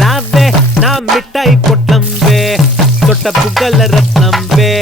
రావే నా మిఠాయి పొట్లంబే తొట్ట బుగ్గల రత్నంబే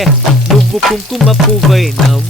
నువ్వు కుంకుమ పువ్వైనవు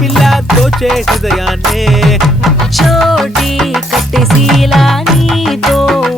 పిల్ల తోచే హృదయాన్నే. చోటి కట్టేసి ఇలా నీతో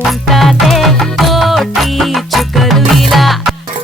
ఉంటాదే. తోటి చుక్కలు ఇలా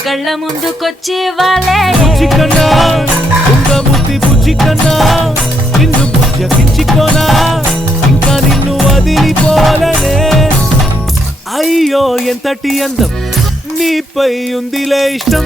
కళ్ళ ముందుకొచ్చే వాళ్ళే. బుజ్జికన్నా ఉంగ ముద్ది బుజ్జికన్నా నిన్ను బుజ్జగించుకోనా ఇంకా నిన్ను వదిలిపోలనే. అయ్యో ఎంతటి అందం నీపై ఉందిలే ఇష్టం.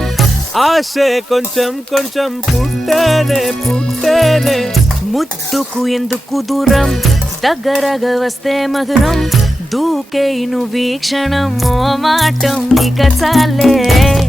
ఆశే కొంచెం కొంచెం పుట్టేనే పుట్టేనే. ముత్తుకు ఎందుకు దూరం? దగ్గరగా వస్తే మధురం. దూకే వీక్షణం ఓ మాటం ఇక చాలే.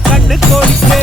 கண்ணு கோடிக்கே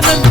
morning